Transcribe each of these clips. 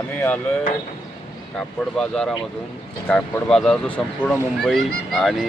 आम्ही आलोय कापड बाजारामधून. कापड बाजार संपूर्ण मुंबई आणि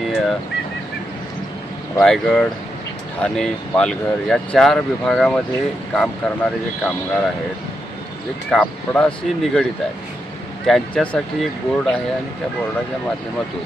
रायगड ठाणे पालघर या चार विभागामध्ये काम करणारे जे कामगार आहेत जे कापडाशी निगडीत आहेत त्यांच्यासाठी एक बोर्ड आहे आणि त्या बोर्डाच्या माध्यमातून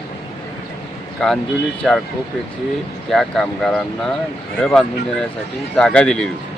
कांदिवली चारकोप येथे त्या कामगारांना घरं बांधून देण्यासाठी जागा दिलेली होती.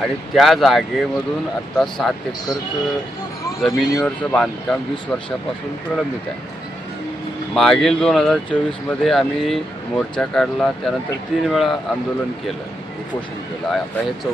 आणि त्या जागेमधून आत्ता सात एकरचं जमिनीवरचं बांधकाम वीस वर्षापासून प्रलंबित आहे. मागील दोन हजार चोवीसमध्ये आम्ही मोर्चा काढला त्यानंतर तीन वेळा आंदोलन केलं उपोषण केलं. आता हे चौ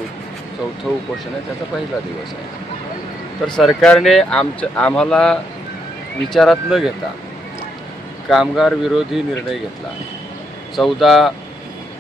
चौथं उपोषण आहे त्याचा पहिला दिवस आहे. तर सरकारने आमच्या आम्हाला विचारात न घेता कामगार विरोधी निर्णय घेतला. चौदा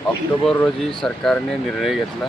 ऑक्टोबर रोजी सरकारने निर्णय घेतला.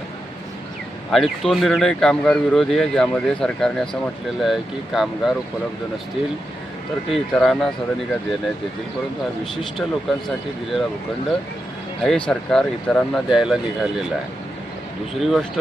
आणि तो निर्णय कामगार विरोधी आहे ज्यामध्ये सरकारने असं म्हटलेलं आहे की कामगार उपलब्ध नसतील तर ते इतरांना सदनिका देण्यात येतील. परंतु हा विशिष्ट लोकांसाठी दिलेला भूखंड हे सरकार इतरांना द्यायला निघालेलं आहे. दुसरी गोष्ट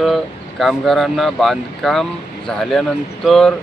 कामगारांना बांधकाम झाल्यानंतर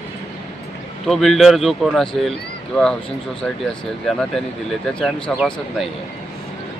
तो बिल्डर जो कोण असेल किंवा हाऊसिंग सोसायटी असेल ज्यांना त्यांनी दिले त्याचे आम्ही सभासद नाही आहे.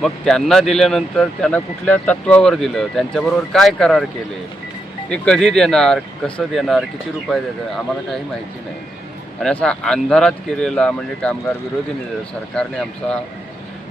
मग त्यांना दिल्यानंतर त्यांना कुठल्या तत्वावर दिलं? त्यांच्याबरोबर काय करार केले? ते कधी देणार कसं देणार किती रुपये देणार आम्हाला काही माहिती नाही. आणि असा अंधारात केलेला म्हणजे कामगार विरोधी निर्णय सरकारने आमचा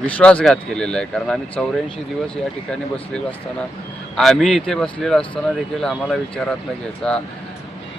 विश्वासघात केलेला आहे. कारण आम्ही चौऱ्याऐंशी दिवस या ठिकाणी बसलेलो असताना आम्ही इथे बसलेलो असताना देखील आम्हाला विचारात न घेता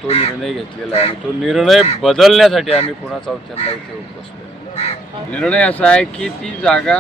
तो निर्णय घेतलेला आहे. आणि तो निर्णय बदलण्यासाठी आम्ही पुन्हा चौथ्यांदा इथे बसलो निर्णय असा आहे की ती जागा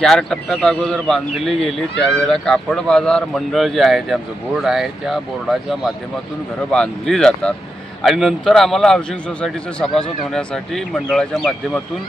चार टप्प्यात अगोदर बांधली गेली त्यावेळेला कापड बाजार मंडळ जे आहे ते आमचं बोर्ड आहे त्या बोर्डाच्या माध्यमातून घरं बांधली जातात. आणि नंतर आम्हाला हाऊसिंग सोसायटीचं सभासद होण्यासाठी मंडळाच्या माध्यमातून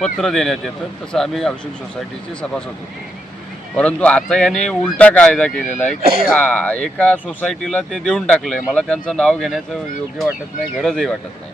पत्र देण्यात येतं. तसं आम्ही हाऊसिंग सोसायटीचे सभासद होतो. परंतु आता यांनी उलटा कायदा केलेला आहे की एका सोसायटीला ते देऊन टाकलं आहे मला त्यांचं नाव घेण्याचं योग्य वाटत नाही गरजही वाटत नाही.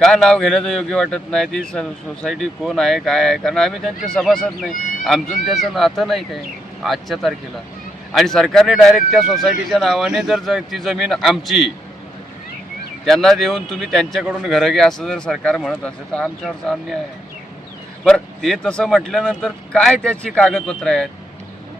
का नाव घेण्याचं योग्य वाटत नाही? ती स सोसायटी कोण आहे? काय आहे? कारण आम्ही त्यांचे सभासद नाही. आमचं त्याचं नातं नाही काय आजच्या तारखेला. आणि सरकारने डायरेक्ट त्या सोसायटीच्या नावाने जर ज- ती जमीन आमची त्यांना देऊन तुम्ही त्यांच्याकडून घरं घ्या असं जर सरकार म्हणत असेल तर आमच्यावरचा अन्याय आहे. बरं ते तसं म्हटल्यानंतर काय त्याची कागदपत्रं आहेत?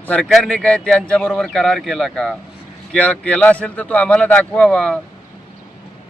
सरकारने काय त्यांच्याबरोबर करार केला का? के केला असेल तर तो आम्हाला दाखवावा.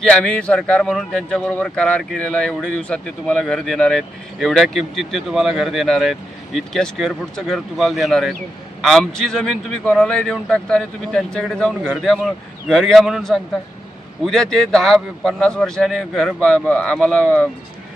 की आम्ही सरकार म्हणून त्यांच्याबरोबर करार केलेला आहे. एवढे दिवसात ते तुम्हाला घर देणार आहेत. एवढ्या किमतीत ते तुम्हाला घर देणार आहेत. इतक्या स्क्वेअर फूटचं घर तुम्हाला देणार आहेत. आमची जमीन तुम्ही कोणालाही देऊन टाकता आणि तुम्ही त्यांच्याकडे जाऊन घर द्या म्हणून घर घ्या म्हणून सांगता. उद्या ते दहा पन्नास वर्षाने घर बा- आम्हाला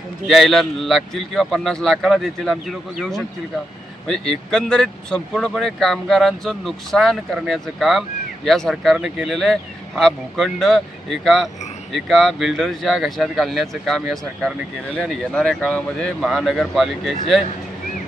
द्यायला लागतील किंवा पन्नास लाखाला देतील. आमची लोक घेऊ शकतील का? म्हणजे एकंदरीत संपूर्णपणे कामगारांचं नुकसान करण्याचं काम या सरकारने केलेलं आहे. हा भूखंड एका एका बिल्डरच्या घशात घालण्याचं काम या सरकारने केलेलं आहे आणि येणाऱ्या काळामध्ये महानगरपालिकेचे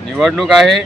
निवडणूक आहे.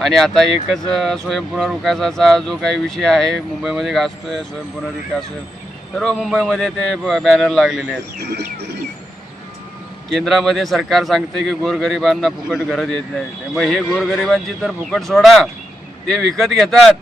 आणि आता एकच स्वयंपुनर्विकासाचा जो काही विषय आहे मुंबईमध्ये गाजतोय स्वयंपुनर्विकास सर्व मुंबईमध्ये ते ब- बॅनर लागलेले आहेत. केंद्रामध्ये सरकार सांगते की गोरगरिबांना फुकट घरं देत नाही मग हे गोरगरिबांची तर फुकट सोडा. ते विकत घेतात.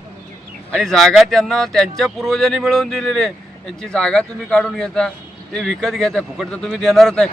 आणि जागा त्यांना त्यांच्या पूर्वजांनी मिळवून दिलेली आहे. त्यांची जागा तुम्ही काढून घेता. ते विकत घेता फुकट तर तुम्ही देणारच नाही.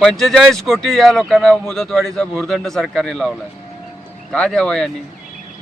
पंचेचाळीस कोटी या लोकांना मुदतवाढीचा भूर्दंड सरकारने लावला आहे का द्यावा यांनी?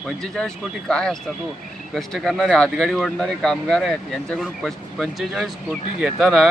पंचेचाळीस कोटी काय असतात हो? कष्ट करणारे हातगाडी ओढणारे कामगार आहेत. यांच्याकडून प पंचेचाळीस कोटी घेताना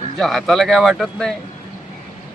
तुमच्या हाताला काय वाटत नाही?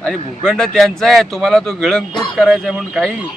आणि भूखंड त्यांचा आहे तुम्हाला तो गिळंकृत करायचा आहे म्हणून काही?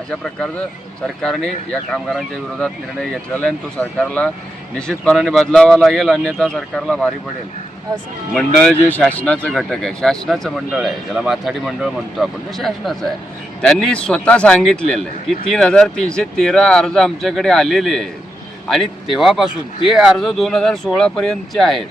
अशा प्रकारचं सरकारने या कामगारांच्या विरोधात निर्णय घेतलेला आहे आणि तो सरकारला निश्चितपणाने बदलावा लागेल अन्यथा सरकारला भारी पडेल. मंडळ जे शासनाचं घटक आहे शासनाचं मंडळ आहे ज्याला माथाडी मंडळ म्हणतो आपण ते शासनाचं आहे. त्यांनी स्वतः सांगितलेलं आहे की तीन हजार तीनशे तेरा अर्ज आमच्याकडे आलेले आहेत. आणि तेव्हापासून ते अर्ज दोन हजार सोळापर्यंतचे आहेत.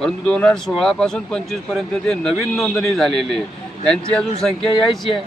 परंतु दोन हजार सोळापासून पंचवीसपर्यंत जे नवीन नोंदणी झालेली आहे त्यांची अजून संख्या यायची आहे.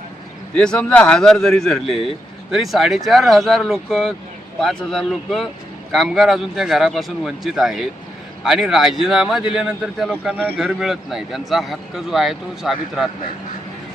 ते समजा हजार जरी धरले तरी साडेचार हजार लोक पाच हजार लोक कामगार अजून त्या घरापासून वंचित आहेत. आणि राजीनामा दिल्यानंतर त्या लोकांना घर मिळत नाही. त्यांचा हक्क जो आहे तो साबित राहत नाही.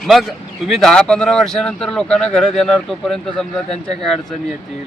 मग तुम्ही दहा पंधरा वर्षानंतर लोकांना घरं देणार तोपर्यंत समजा त्यांच्या काही अडचणी येतील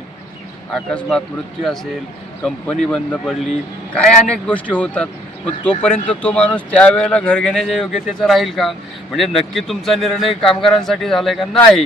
अकस्मात मृत्यू असेल कंपनी बंद पडली काय अनेक गोष्टी होतात. पण तोपर्यंत तो माणूस त्यावेळेला घर घेण्याच्या योग्यतेचा राहील का? म्हणजे नक्की तुमचा निर्णय कामगारांसाठी झालाय का? नाही.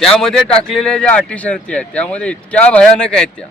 त्यामध्ये टाकलेल्या ज्या अटी शर्ती आहेत त्यामध्ये इतक्या भयानक आहेत त्या.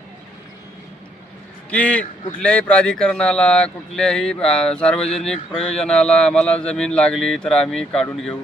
की कुठल्याही प्राधिकरणाला कुठल्याही सार्वजनिक प्रयोजनाला आम्हाला जमीन लागली तर आम्ही काढून घेऊ.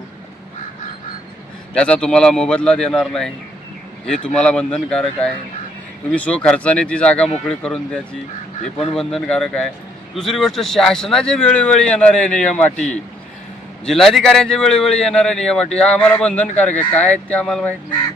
त्याचा तुम्हाला मोबदला देणार नाही. हे तुम्हाला बंधनकारक आहे. तुम्ही स्व खर्चाने ती जागा मोकळी करून द्यायची. हे पण बंधनकारक आहे. दुसरी गोष्ट शासनाचे वेळोवेळी येणारे नियम अटी जिल्हाधिकाऱ्यांचे वेळोवेळी येणारे नियम अटी आम्हाला बंधनकारक आहे. काय आहेत ते आम्हाला माहीत नाही.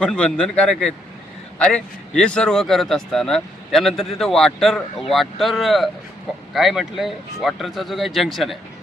पण बंधनकारक आहेत. अरे हे सर्व करत असताना त्यानंतर तिथं वॉटर वॉटर काय म्हटलंय? वॉटरचा जो काही जंक्शन आहे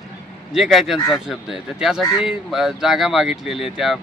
जे काय त्यांचा शब्द आहे तर त्यासाठी जागा मागितलेली आहे त्या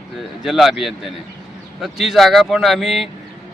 जल अभियंत्याने. तर ती जागा पण आम्ही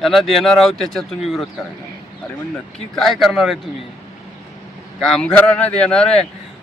त्यांना देणार आहोत त्याच्यात तुम्ही विरोध करायचा. अरे मग नक्की काय करणार आहे तुम्ही? कामगारांना देणार आहे.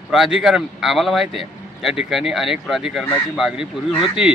प्राधिकरण आम्हाला माहिती आहे त्या ठिकाणी अनेक प्राधिकरणाची मागणी पूर्वी होती.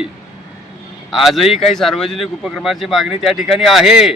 आजही काही सार्वजनिक उपक्रमाची मागणी त्या ठिकाणी आहे.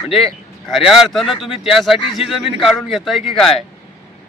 म्हणजे खऱ्या अर्थानं तुम्ही त्यासाठीच ही जमीन काढून घेताय की काय?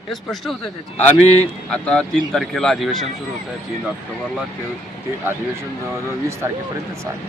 हे स्पष्ट होतं त्याचे आम्ही आता तीन तारखेला अधिवेशन सुरू होतं आहे तीन ऑक्टोबरला ते ते अधिवेशन जवळजवळ वीस तारखेपर्यंत चालेल.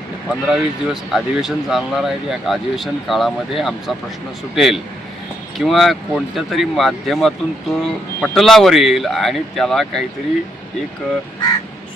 म्हणजे पंधरा वीस दिवस अधिवेशन चालणार आहे. या अधिवेशन काळामध्ये आमचा प्रश्न सुटेल. किंवा कोणत्या तरी माध्यमातून तो पटलावर येईल आणि त्याला काहीतरी एक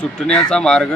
सुटण्याचा मार्ग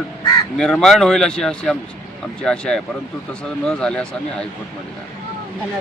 निर्माण होईल अशी अशी आमची आमची आशा आहे. परंतु तसं न झाल्यास आम्ही हायकोर्टमध्ये जाणार.